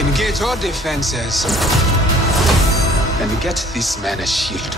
Engage all defenses. And get this man a shield.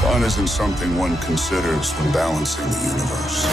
Fun isn't something one considers when balancing the universe.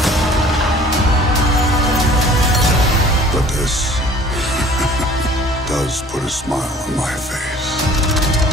But this does put a smile on my face.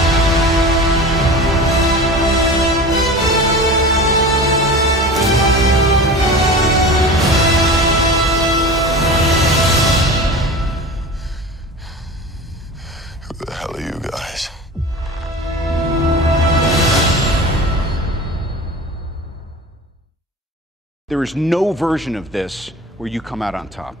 There is no version of this where you come out on top.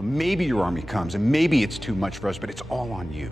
Maybe your army comes, and maybe it's too much for us, but it's all on you.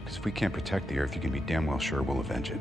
Because if we can't protect the Earth, you can be damn well sure we'll avenge it.